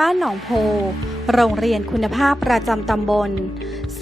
บ้านหนองโพ โรงเรียนคุณภาพประจำตำบล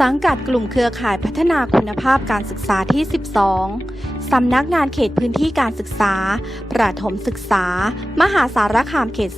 สังกัดกลุ่มเครือข่ายพัฒนาคุณภาพการศึกษาที่ 12 สำนักงานเขตพื้นที่การศึกษา ประถมศึกษา มหาสารคามเขต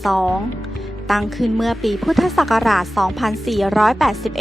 2 ตั้งขึ้นเมื่อปีพุทธศักราช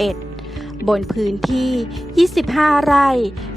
2481 บนพื้นที่ 25 ไร่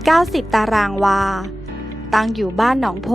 90 ตารางวา ตั้งอยู่บ้านหนองโพ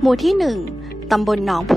หมู่ที่ 1ตำบลหนองโพ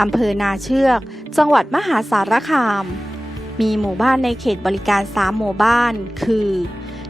อำเภอนาเชือก จังหวัดมหาสารคาม มีหมู่บ้านในเขตบริการ 3 หมู่บ้าน คือ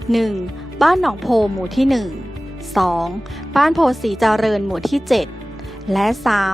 1. บ้านหนองโพหมู่ที่ 1 2. บ้านโพสีเจริญหมู่ที่ 7 และ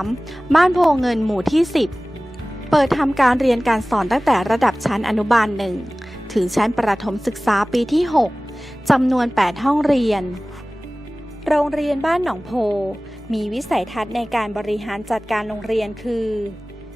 3. บ้านโพเงินหมู่ที่ 10 เปิดทำการเรียนการสอนตั้งแต่ระดับชั้นอนุบาล 1 ถึงชั้นประถมศึกษาปีที่ 6จำนวน 8 ห้องเรียน โรงเรียนบ้านหนองโพ มีวิสัยทัศน์ในการบริหารจัดการโรงเรียนคือ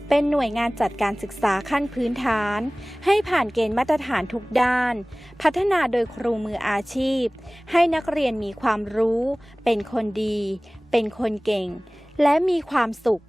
เป็นหน่วยงานจัดการศึกษาขั้นพื้นฐาน ให้ผ่านเกณฑ์มาตรฐานทุกด้าน พัฒนาโดยครูมืออาชีพ ให้นักเรียนมีความรู้ เป็นคนดี เป็นคนเก่ง และมีความสุข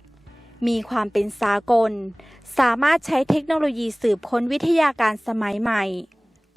มีความเป็นสากล สามารถใช้เทคโนโลยีสืบค้นวิทยาการสมัยใหม่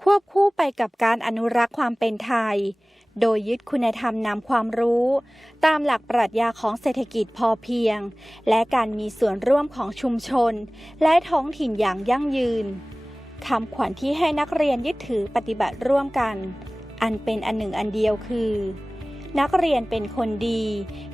ควบคู่ไปกับการอนุรักษ์ความเป็นไทย โดยยึดคุณธรรมนำความรู้ ตามหลักปรัชญาของเศรษฐกิจพอเพียง และการมีส่วนร่วมของชุมชน และท้องถิ่นอย่างยั่งยืนคำขวัญที่ให้นักเรียนยึดถือปฏิบัติร่วมกัน อันเป็นอันหนึ่งอันเดียวคือ นักเรียนเป็นคนดี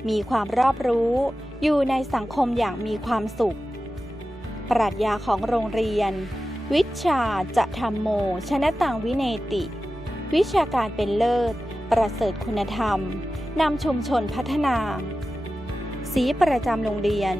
มีความรอบรู้ อยู่ในสังคมอย่างมีความสุข ปรัชญาของโรงเรียน วิชาจะทำโม ชนะตังวิเนติ วิชาการเป็นเลิศ ประเสริฐคุณธรรม นำชุมชนพัฒนา สีประจำโรงเรียน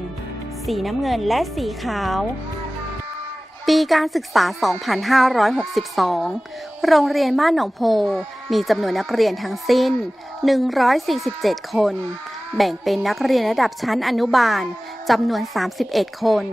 สีน้ำเงินและสีขาว ปีการศึกษา 2562 โรงเรียนบ้านหนองโพ มีจำนวนนักเรียนทั้งสิ้น 147 คน แบ่งเป็นนักเรียนระดับชั้นอนุบาลจำนวน 31 คน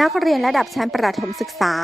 นักเรียนระดับชั้นประถมศึกษา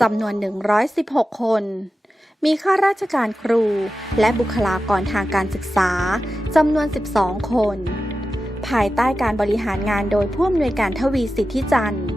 จำนวน 116 คน มีข้าราชการครู และบุคลากรทางการศึกษาจำนวน 12 คน ภายใต้การบริหารงานโดยผู้อำนวยการทวีสิทธิจันทร์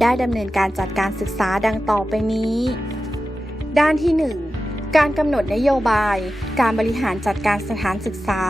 ได้ดำเนินการจัดการศึกษาดังต่อไปนี้ ด้านที่ 1 การกำหนดนโยบาย การบริหารจัดการสถานศึกษา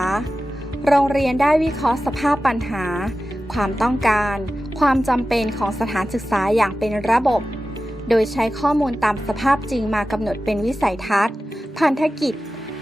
โรงเรียนได้วิเคราะห์สภาพปัญหา ความต้องการ ความจำเป็นของสถานศึกษาอย่างเป็นระบบ โดยใช้ข้อมูลตามสภาพจริงมากำหนดเป็นวิสัยทัศน์ พันธกิจ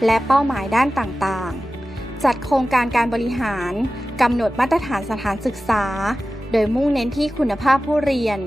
และเป้าหมายด้านต่างๆ จัดโครงการการบริหารกำหนดมาตรฐานสถานศึกษา โดยมุ่งเน้นที่คุณภาพผู้เรียน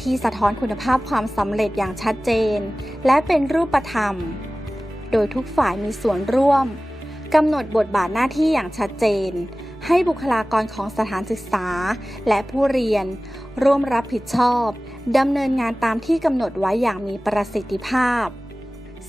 ที่สะท้อนคุณภาพความสำเร็จอย่างชัดเจน และเป็นรูปธรรม โดยทุกฝ่ายมีส่วนร่วมกำหนดบทบาทหน้าที่อย่างชัดเจน ให้บุคลากรของสถานศึกษา และผู้เรียน ร่วมรับผิดชอบดำเนินงานตามที่กำหนดไว้อย่างมีประสิทธิภาพ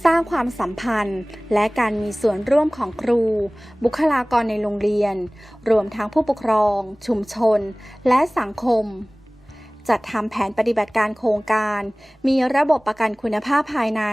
สร้างความสัมพันธ์ และการมีส่วนร่วมของครู บุคลากรในโรงเรียน รวมทั้งผู้ปกครอง ชุมชน และสังคมจัดทำแผนปฏิบัติการโครงการ มีระบบประกันคุณภาพภายใน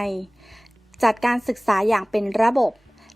จัดการศึกษาอย่างเป็นระบบ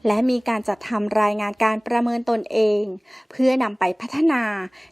และมีการจัดทำรายงานการประเมินตนเอง เพื่อนำไปพัฒนา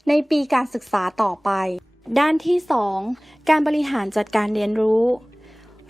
ในปีการศึกษาต่อไป ด้านที่ 2 การบริหารจัดการเรียนรู้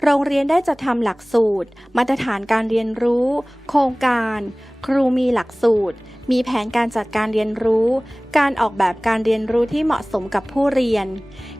โรงเรียนได้จัดทำหลักสูตร มาตรฐานการเรียนรู้ โครงการ ครูมีหลักสูตร มีแผนการจัดการเรียนรู้ การออกแบบการเรียนรู้ที่เหมาะสมกับผู้เรียน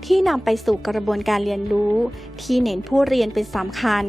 ที่นำไปสู่กระบวนการเรียนรู้ ที่เน้นผู้เรียนเป็นสำคัญ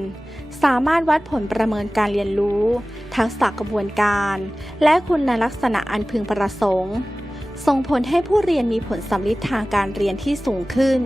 สามารถวัดผลประเมินการเรียนรู้ ทักษะกระบวนการ และคุณลักษณะอันพึงประสงค์ส่งผลให้ผู้เรียนมีผลสำลิดทางการเรียนที่สูงขึ้น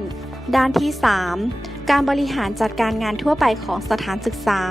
ด้านที่ 3 การบริหารจัดการงานทั่วไปของสถานศึกษา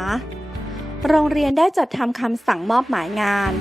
โรงเรียนได้จัดทำคำสั่งมอบหมายงาน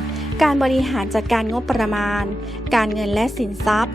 การบริหารจัดการงบประมาณ การเงินและสินทรัพย์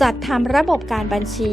จัดทำระบบการบัญชี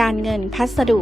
การเงินพัสดุ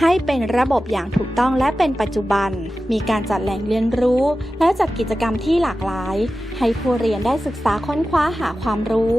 ให้เป็นระบบอย่างถูกต้องและเป็นปัจจุบัน มีการจัดแหล่งเรียนรู้ และจัดกิจกรรมที่หลากหลาย ให้ผู้เรียนได้ศึกษาค้นคว้าหาความรู้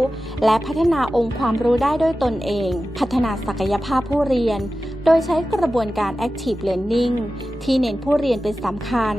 และพัฒนาองค์ความรู้ได้ด้วยตนเอง พัฒนาศักยภาพผู้เรียน โดยใช้กระบวนการ active learning ที่เน้นผู้เรียนเป็นสำคัญ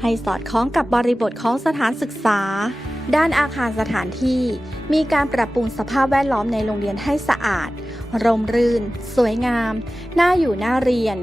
ให้สอดคล้องกับบริบทของสถานศึกษา ด้านอาคารสถานที่ มีการปรับปรุงสภาพแวดล้อมในโรงเรียนให้สะอาด ร่มรื่น สวยงาม น่าอยู่น่าเรียน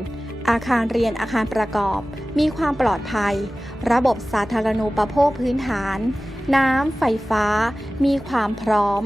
อาคารเรียนอาคารประกอบ มีความปลอดภัย ระบบสาธารณูปโภคพื้นฐาน น้ำ ไฟฟ้า มีความพร้อม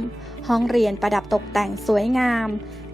ห้องเรียนประดับตกแต่งสวยงาม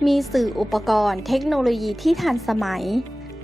มีสื่ออุปกรณ์ เทคโนโลยีที่ทันสมัย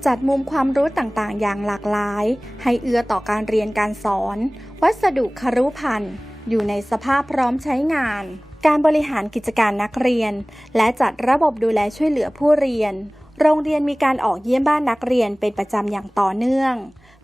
จัดมุมความรู้ต่างๆ อย่างหลากหลาย ให้เอื้อต่อการเรียนการสอน วัสดุคารุพันธ์ อยู่ในสภาพพร้อมใช้งาน การบริหารกิจการนักเรียน และจัดระบบดูแลช่วยเหลือผู้เรียน โรงเรียนมีการออกเยี่ยมบ้านนักเรียนเป็นประจำอย่างต่อเนื่อง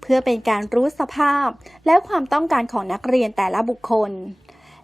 เพื่อเป็นการรู้สภาพ และความต้องการของนักเรียนแต่ละบุคคล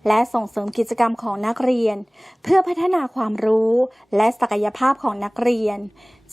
และส่งเสริมกิจกรรมของนักเรียน เพื่อพัฒนาความรู้ และศักยภาพของนักเรียน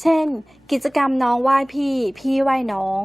เช่น กิจกรรมน้องไหว้พี่ พี่ไหว้น้อง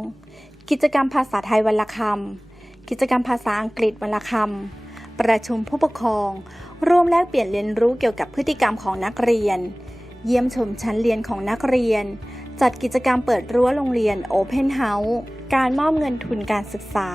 กิจกรรมภาษาไทยวันละคำกิจกรรมภาษาอังกฤษวันละคำ ประชุมผู้ปกครองร่วมแลกเปลี่ยนเรียนรู้เกี่ยวกับพฤติกรรมของนักเรียน เยี่ยมชมชั้นเรียนของนักเรียน จัดกิจกรรมเปิดรั้วโรงเรียน Open House การมอบเงินทุนการศึกษา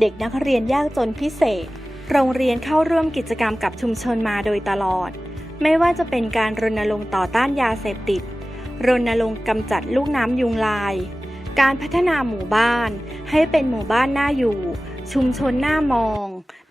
เด็กนักเรียนยากจนพิเศษ โรงเรียนเข้าร่วมกิจกรรมกับชุมชนมาโดยตลอด ไม่ว่าจะเป็นการรณรงค์ต่อต้านยาเสพติด รณรงค์กำจัดลูกน้ำยุงลาย การพัฒนาหมู่บ้าน ให้เป็นหมู่บ้านน่าอยู่ ชุมชนน่ามอง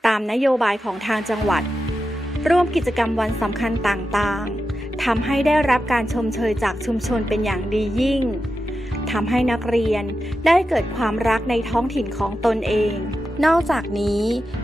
ตามนโยบายของทางจังหวัด ร่วมกิจกรรมวันสำคัญต่างๆทำให้ได้รับการชมเชยจากชุมชนเป็นอย่างดียิ่งทำให้นักเรียนได้เกิดความรักในท้องถิ่นของตนเอง นอกจากนี้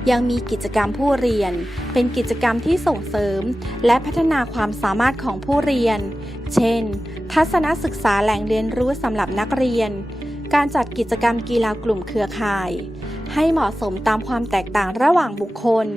ยังมีกิจกรรมผู้เรียน เป็นกิจกรรมที่ส่งเสริม และพัฒนาความสามารถของผู้เรียน เช่น ทัศนศึกษาแหล่งเรียนรู้สำหรับนักเรียน การจัดกิจกรรมกีฬากลุ่มเครือข่าย ให้เหมาะสมตามความแตกต่างระหว่างบุคคล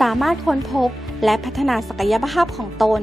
สามารถค้นพบและพัฒนาศักยภาพของตน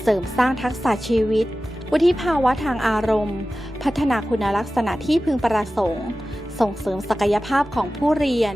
เสริมสร้างทักษะชีวิต วุฒิภาวะทางอารมณ์ พัฒนาคุณลักษณะที่พึงประสงค์ ส่งเสริมศักยภาพของผู้เรียน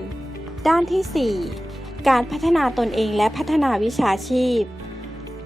ด้านที่ 4 การพัฒนาตนเองและพัฒนาวิชาชีพ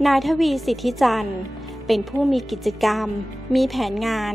นายทวีสิทธิจันทร์ เป็นผู้มีกิจกรรม มีแผนงาน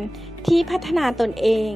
ที่พัฒนาตนเอง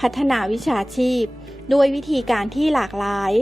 พัฒนาวิชาชีพ ด้วยวิธีการที่หลากหลาย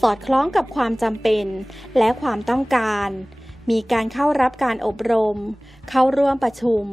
สอดคล้องกับความจำเป็น และความต้องการ มีการเข้ารับการอบรม เข้าร่วมประชุม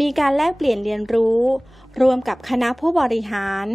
มีการแลกเปลี่ยนเรียนรู้ รวมกับคณะผู้บริหาร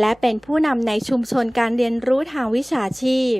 และเป็นผู้นำในชุมชนการเรียนรู้ทางวิชาชีพ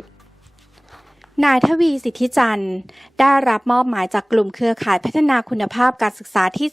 นายทวีสิทธิจันทร์ ได้รับมอบหมายจากกลุ่มเครือข่ายพัฒนาคุณภาพการศึกษาที่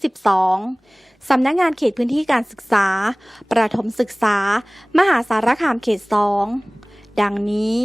12 สำนักงานเขตพื้นที่การศึกษา ประถมศึกษา มหาสารคามเขต 2 ดังนี้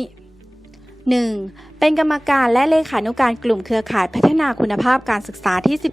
1. เป็นกรรมการและเลขานุการกลุ่มเครือข่ายพัฒนาคุณภาพการศึกษาที่ 12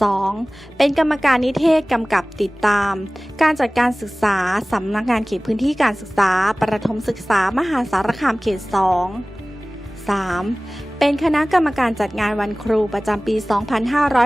2. เป็นกรรมการนิเทศกำกับติดตาม การจัดการศึกษาสำนักงานเขตพื้นที่การศึกษา ประถมศึกษามหาสารคามเขต 2 3. เป็นคณะกรรมการจัดงานวันครูประจำปี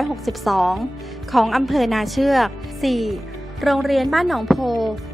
2562 ของอำเภอนาเชือก 4. โรงเรียนบ้านหนองโพ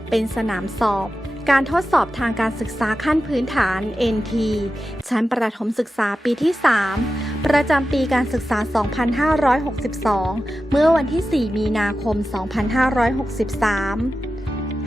เป็นสนามสอบ การทดสอบทางการศึกษาขั้นพื้นฐาน NT ชั้นประถมศึกษาปีที่ 3 ประจำปีการศึกษา 2562 เมื่อวันที่ 4 มีนาคม 2563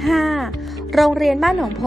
5. โรงเรียนบ้านหนองโพ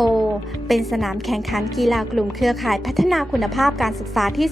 เป็นสนามแข่งขันกีฬากลุ่มเครือข่ายพัฒนาคุณภาพการศึกษาที่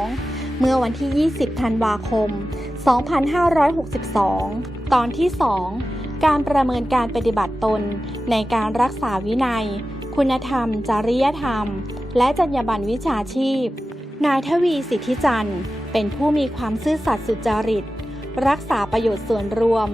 12 เมื่อวันที่ 20 ธันวาคม 2562 ตอนที่ 2 การประเมินการปฏิบัติตน ในการรักษาวินัย คุณธรรม จริยธรรม และจรรยาบรรณวิชาชีพ นายทวีสิทธิจันทร์ เป็นผู้มีความซื่อสัตย์สุจริต รักษาประโยชน์ส่วนรวม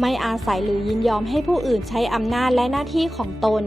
ไม่อาศัยหรือยินยอมให้ผู้อื่นใช้อำนาจและหน้าที่ของตน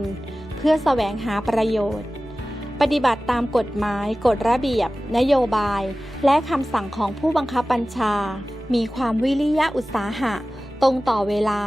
เพื่อแสวงหาประโยชน์ ปฏิบัติตามกฎหมาย กฎระเบียบ นโยบาย และคำสั่งของผู้บังคับบัญชา มีความวิริยะอุตสาหะ ตรงต่อเวลา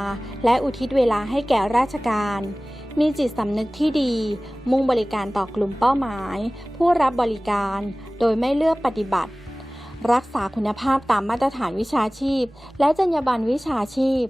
และอุทิศเวลาให้แก่ราชการ มีจิตสำนึกที่ดี มุ่งบริการต่อกลุ่มเป้าหมาย ผู้รับบริการ โดยไม่เลือกปฏิบัติ รักษาคุณภาพตามมาตรฐานวิชาชีพ และจรรยาบรรณวิชาชีพ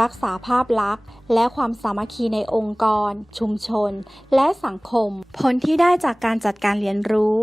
รักษาภาพลักษณ์ และความสามัคคีในองค์กร ชุมชน และสังคม ผลที่ได้จากการจัดการเรียนรู้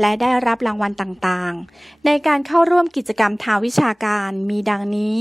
และได้รับรางวัลต่างๆ ในการเข้าร่วมกิจกรรมทางวิชาการมีดังนี้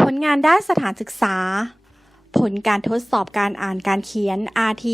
ผลงานด้านสถานศึกษาผลการทดสอบการอ่านการเขียน RT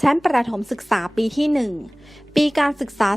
ชั้นประถมศึกษาปีที่ 1 ปีการศึกษา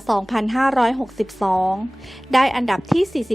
2562 ได้อันดับที่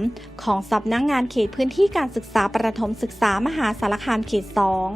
43 ของสำนักงงานเขตพื้นที่การศึกษาประถมศึกษามหาสารคามเขต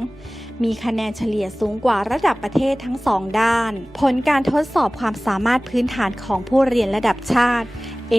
2 มีคะแนนเฉลี่ยสูงกว่าระดับประเทศทั้งสองด้าน ผลการทดสอบความสามารถพื้นฐานของผู้เรียนระดับชาติ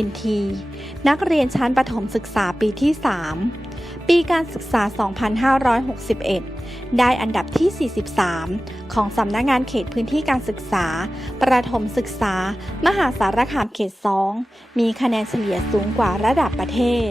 NT นักเรียนชั้นประถมศึกษาปีที่ 3 ปีการศึกษา 2561 ได้อันดับที่ 43 ของสำนักงานเขตพื้นที่การศึกษา ประถมศึกษา มหาสารคามเขต 2 มีคะแนนเฉลี่ยสูงกว่าระดับประเทศ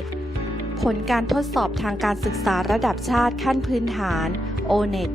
ผลการทดสอบทางการศึกษาระดับชาติขั้นพื้นฐาน O-NET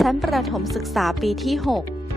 ชั้นประถมศึกษาปีที่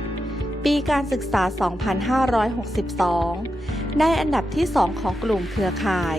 6 ปีการศึกษา 2562 ได้อันดับที่ 2 ของกลุ่มเครือข่าย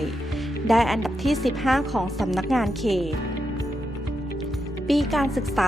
ได้อันดับที่ 15 ของสำนักงานเขต ปีการศึกษา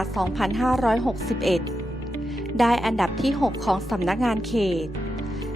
2561 ได้อันดับที่ 6 ของสำนักงานเขต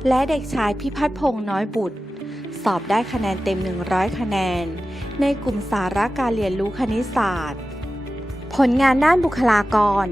และเด็กชายพิพัฒน์พงษ์น้อยบุตร สอบได้คะแนนเต็ม 100 คะแนน ในกลุ่มสาระการเรียนรู้คณิตศาสตร์ ผลงานด้านบุคลากร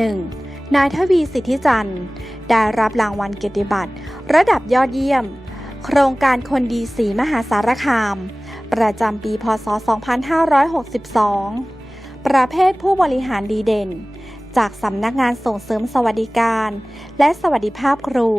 1. นายทวีสิทธิจันทร์ได้รับรางวัลเกียรติบัตร ระดับยอดเยี่ยม โครงการคนดีสีมหาสารคาม ประจำปีพศ 2562 ประเภทผู้บริหารดีเด่น จากสำนักงานส่งเสริมสวัสดิการ และสวัสดิภาพครู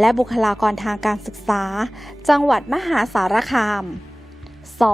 และบุคลากรทางการศึกษา จังหวัดมหาสารคาม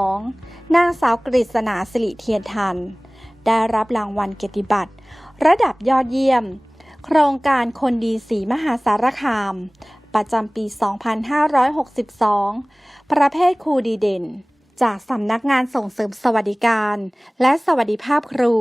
2. นางสาวกฤษณาสิริเทียนทัน ได้รับรางวัลเกียรติบัตร ระดับยอดเยี่ยม โครงการคนดีสีมหาสารคาม ประจำปี 2562 ประเภทครูดีเด่น จากสำนักงานส่งเสริมสวัสดิการ และสวัสดิภาพครู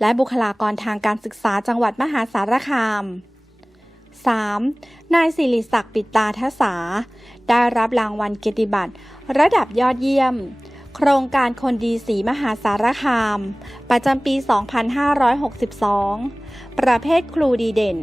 และบุคลากรทางการศึกษาจังหวัดมหาสารคาม 3. นายสิริศักดิ์ปิตาทศาได้รับรางวัลเกียรติบัตรระดับยอดเยี่ยม โครงการคนดีสีมหาสารคาม ประจำปี 2562 ประเภทครูดีเด่น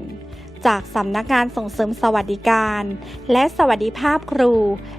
จากสำนักงานส่งเสริมสวัสดิการ และสวัสดิภาพครู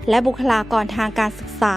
และบุคลากรทางการศึกษา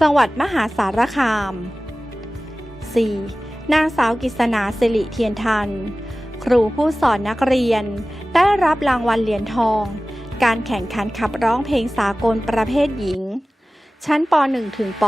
จังหวัดมหาสารคาม 4. นางสาวกิษณาสิริเทียนทัน ครูผู้สอนนักเรียน ได้รับรางวัลเหรียญทอง การแข่งขันขับร้องเพลงสากลประเภทหญิง ชั้นป .1 ถึงป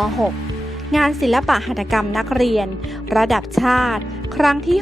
.6 งานศิลปะหัตถกรรมนักเรียน ระดับชาติ ครั้งที่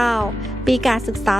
69 ปีการศึกษา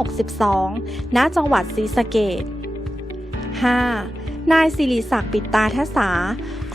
2562 ณ จังหวัดศรีสะเกษ 5. นายสิริศักดิ์ปิตาทศา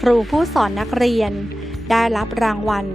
ครูผู้สอนนักเรียน ได้รับรางวัล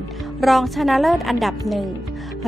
รองชนะเลิศอันดับหนึ่ง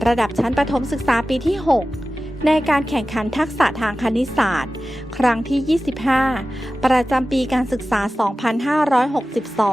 ระดับชั้นประถมศึกษาปีที่ 6 ในการแข่งขันทักษะทางคณิตศาสตร์ ครั้งที่ 25 ประจำปีการศึกษา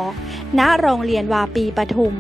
2562 ณ โรงเรียนวาปีปทุม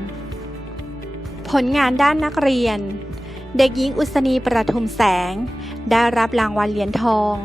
ผลงานด้านนักเรียน เด็กหญิงอุศนีประทุมแสง ได้รับรางวัลเหรียญทอง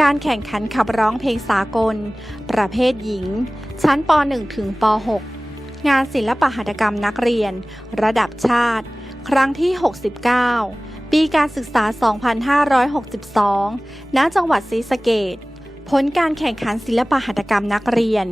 การแข่งขันขับร้องเพลงสากล ประเภทหญิง ชั้นป .1 ถึงป .6 งานศิลปหัตถกรรมนักเรียน ระดับชาติ ครั้งที่ 69 ปีการศึกษา 2562 ณ จังหวัดศรีสะเกษผลการแข่งขันศิลปหัตถกรรมนักเรียน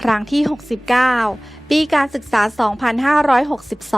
ครั้งที่ 69 ปีการศึกษา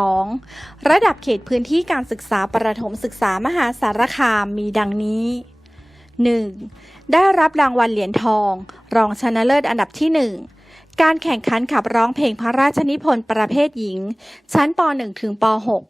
2562 ระดับเขตพื้นที่การศึกษาประถมศึกษามหาสารคามมีดังนี้ 1. ได้รับรางวัลเหรียญทอง รองชนะเลิศอันดับที่1การแข่งขันขับร้องเพลงพระราชนิพนธ์ประเภทหญิง ชั้นป .1 ถึงป .6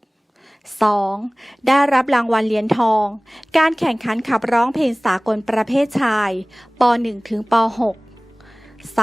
2. ได้รับรางวัลเหรียญทอง การแข่งขันขับร้องเพลงสากลประเภทชายป .1 ถึงป .6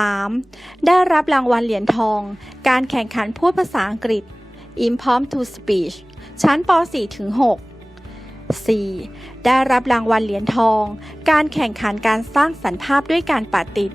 3. ได้รับรางวัลเหรียญทอง การแข่งขันพูดภาษาอังกฤษ Impromptu Speech ชั้นป .4 ถึง 6 4. ได้รับรางวัลเหรียญทอง การแข่งขันการสร้างสรรค์ภาพด้วยการปะติด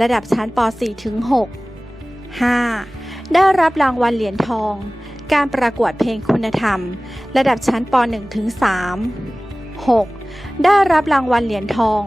ระดับชั้นป .4 ถึง 6 5. ได้รับรางวัลเหรียญทอง การประกวดเพลงคุณธรรม ระดับชั้นป .1 ถึง 3 6. ได้รับรางวัลเหรียญทอง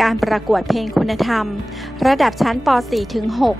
การประกวดเพลงคุณธรรม ระดับชั้นป .4 ถึง 6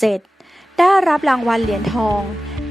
7. ได้รับรางวัลเหรียญทอง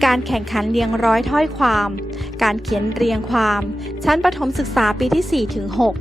การแข่งขันเรียงร้อยถ้อยความ การเขียนเรียงความ ชั้นประถมศึกษาปีที่ 4 ถึง 6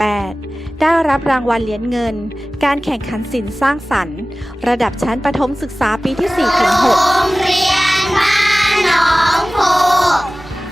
8. ได้รับรางวัลเหรียญเงิน การแข่งขันสินสร้างสรรค์ ระดับชั้นประถมศึกษาปีที่ 4 ถึง 6 โรงเรียนบ้านหนองโพ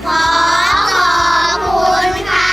ขอขอบคุณค่ะ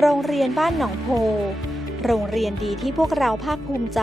โรงเรียนบ้านหนองโพ โรงเรียนดีที่พวกเราภาคภูมิใจ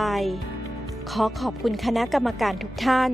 ขอขอบคุณคณะกรรมการทุกท่าน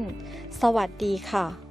สวัสดีค่ะ